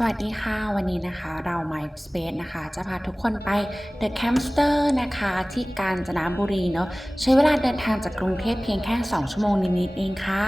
สวัสดีค่ะ วันนี้นะคะเรา My Space นะคะ จะพาทุกคนไป The Campster นะคะ ที่กาญจนบุรีเนาะใช้เวลาเดินทางจากกรุงเทพเพียงแค่ 2 ชั่วโมงนิดๆเองค่ะ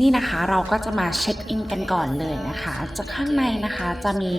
นี่นะคะเราก็จะมาเช็คอินกันก่อนเลยนะคะ จากข้างในนะคะจะมี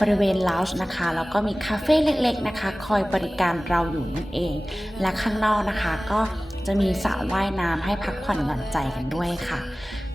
บริเวณล o ว g e นะคะ แล้วก็มีคาเฟ่เล็กๆนะคะ คอยบริการเราอยู่นั่นเอง และข้างนอกนะคะก็ จะมีสระว่ายน้ำให้พักผ่อนหย่อนใจกันด้วยค่ะ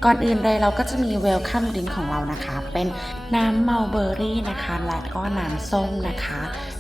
ก่อนอื่นเลยเราก็จะมีเวลคัมดริงของเรานะคะ เป็นน้ำเมลเบอร์รี่นะคะ และก็น้ำส้มนะคะ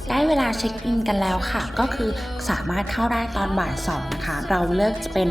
ได้เวลาเช็คอินกันแล้วค่ะ ก็คือสามารถเข้าได้ตอนบ่ายสองนะคะ เราเลือกจะเป็น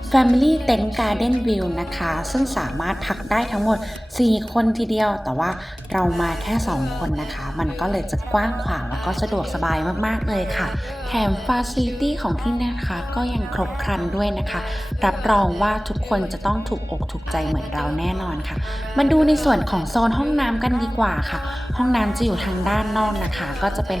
Family Tent Garden View นะคะ ซึ่งสามารถพักได้ทั้งหมด 4 คนทีเดียว แต่ว่าเรามาแค่ 2 คนนะคะ มันก็เลยจะกว้างขวางแล้วก็สะดวกสบายมากๆเลยค่ะ แถมฟ a ซิลิตี้ของที่นี่นะคะ ก็ยังครบครันด้วยนะคะ รับรองว่าทุกคนจะต้องถูกอกถูกใจเหมือนเราแน่นอนค่ะ มาดูในส่วนของโซนห้องน้ำกันดีกว่าค่ะ ห้องน้ำจะอยู่ทางด้านนอกนะคะ ก็จะเป็น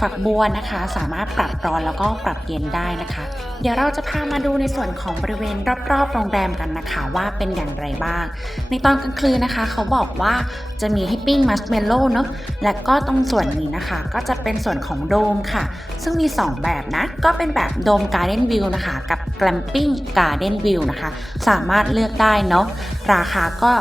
ฝักบัวนะคะ สามารถปรับร้อนแล้วก็ปรับเย็นได้นะคะ เดี๋ยวเราจะพามาดูในส่วนของบริเวณรอบๆโรงแรมกันนะคะว่าเป็นอย่างไรบ้าง ในตอนกลางคืนนะคะ เขาบอกว่าจะมีให้ปิ้งมัชเมลโล่เนาะและก็ตรงส่วนนี้นะคะ ก็จะเป็นส่วนของโดมค่ะ ซึ่งมี 2 แบบนะ ก็เป็นแบบโดมการ์เด้นวิวนะคะ กับแกลมปิ้งการ์เด้นวิวนะคะ สามารถเลือกได้เนาะราคาก็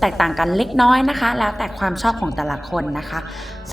แตกต่างกันเล็กน้อยนะคะ แล้วแต่ความชอบของแต่ละคนนะคะ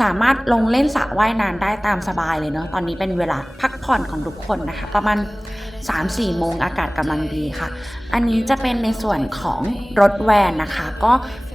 สามารถลงเล่นสระว่ายน้ำได้ตามสบายเลยเนาะตอนนี้เป็นเวลาพักผ่อนของทุกคนนะคะ ประมาณ 3-4 โมงอากาศกำลังดีค่ะ อันนี้จะเป็นในส่วนของรถแวนนะคะ ก็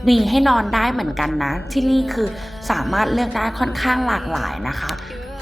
มีให้นอนได้เหมือนกันนะ ที่นี่คือสามารถเลือกได้ค่อนข้างหลากหลายนะคะ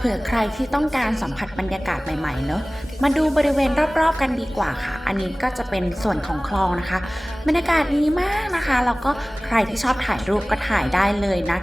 เผื่อใครที่ต้องการสัมผัสบรรยากาศใหม่ๆเนอะมาดูบริเวณรอบๆกันดีกว่าค่ะ อันนี้ก็จะเป็นส่วนของคลองนะคะ บรรยากาศดีมากนะคะแล้วก็ใครที่ชอบถ่ายรูปก็ถ่ายได้เลยนะ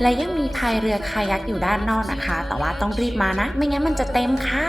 และยังมีพายเรือคายักอยู่ด้านนอกนะคะ แต่ว่าต้องรีบมานะ ไม่งั้นมันจะเต็มค่ะ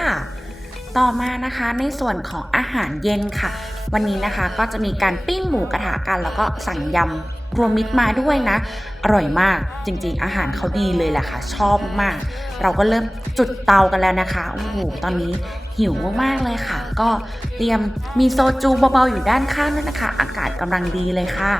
ต่อมานะคะในส่วนของอาหารเย็นค่ะ วันนี้นะคะก็จะมีการปิ้งหมูกระทะกัน แล้วก็สั่งยำรวมมิตรมาด้วยนะ อร่อยมากจริงๆ อาหารเขาดีเลยแหละค่ะ ชอบมาก เราก็เริ่มจุดเตากันแล้วนะคะโอ้โหตอนนี้หิวมากๆเลยค่ะ ก็เตรียมมีโซจูเบาๆอยู่ด้านข้างด้วยนะคะ อากาศกำลังดีเลยค่ะ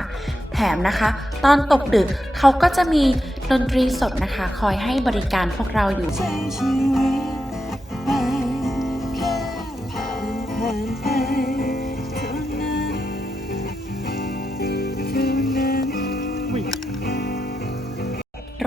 แถมนะคะ ตอนตกดึกเขาก็จะมีดนตรีสดนะคะ คอยให้บริการพวกเราอยู่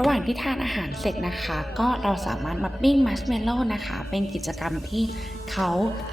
ระหว่างที่ทานอาหารเสร็จนะคะ ก็เราสามารถมาปิ้งมัชเมลโล่นะคะ เป็นกิจกรรมที่เขา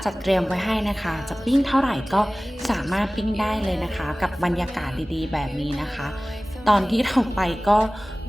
จัดเตรียมไว้ให้นะคะ จะปิ้งเท่าไหร่ก็สามารถปิ้งได้เลยนะคะ กับบรรยากาศดีๆ แบบนี้นะคะ ตอนที่เราไปก็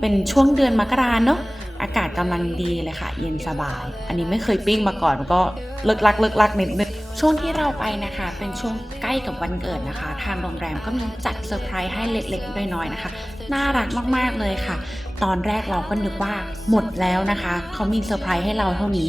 เป็นช่วงเดือนมกราเนาะ อากาศกำลังดีเลยค่ะ เย็นสบาย อันนี้ไม่เคยปิ้งมาก่อนก็เลิกลักเลิกลักนิดนึงช่วงที่เราไปนะคะ เป็นช่วงใกล้กับวันเกิดนะคะ ทางโรงแรมก็มีจัดเซอร์ไพรส์ให้เล็กๆน้อยๆนะคะ น่ารักมากๆเลยค่ะ ตอนแรกเราก็นึกว่าหมดแล้วนะคะ เขามีเซอร์ไพรส์ให้เราเท่านี้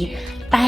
แต่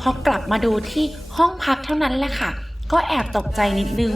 พอกลับมาดูที่ห้องพักเท่านั้นแหละค่ะก็แอบตกใจนิดนึง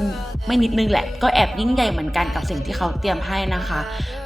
ไม่นิดนึงแหละ ก็แอบยิ่งใหญ่เหมือนกันกับสิ่งที่เขาเตรียมให้นะคะ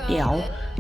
เดี๋ยว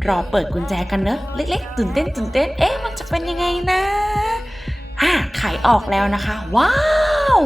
รอเปิดกุญแจกันเนอะเล็กๆตื่นเต้นตื่นเต้นเอ๊ะมันจะเป็นยังไงนะอะขายออกแล้วนะคะ ว้าว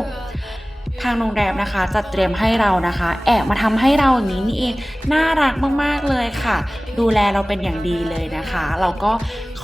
ทางโรงแรมนะคะจะเตรียมให้เรานะคะ แอบมาทำให้เราอย่างนี้นี่เองน่ารักมากๆเลยค่ะ ดูแลเราเป็นอย่างดีเลยนะคะ เราก็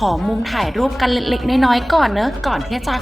อมุมถ่ายรูปกันเล็กๆ น้อยๆก่อนเนอะก่อนที่จะ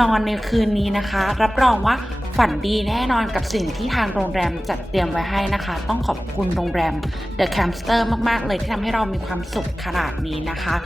นอนในคืนนี้นะคะ รับรองว่าฝันดีแน่นอนกับสิ่งที่ทางโรงแรมจัดเตรียมไว้ให้นะคะ ต้องขอบคุณโรงแรม The Campster มากๆ เลยที่ทำให้เรามีความสุขขนาดนี้นะคะ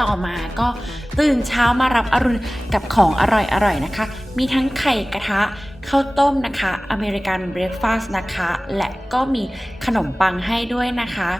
ต่อมาก็ตื่นเช้ามารับอรุณกับของอร่อยๆนะคะ มีทั้งไข่กระทะข้าวต้มนะคะ อเมริกันเบรคฟาสต์นะคะ และก็มีขนมปังให้ด้วยนะคะ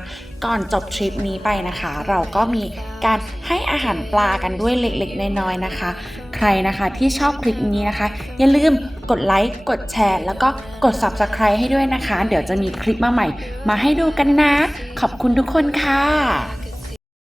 ก่อนจบทริปนี้ไปนะคะ เราก็มีการให้อาหารปลากันด้วยเล็กๆ น้อยๆนะคะ ใครนะคะที่ชอบคลิปนี้นะคะ อย่าลืมกดไลค์กดแชร์ แล้วก็กด Subscribe ให้ด้วยนะคะ เดี๋ยวจะมีคลิปมาใหม่ มาให้ดูกันนะ ขอบคุณทุกคนค่ะ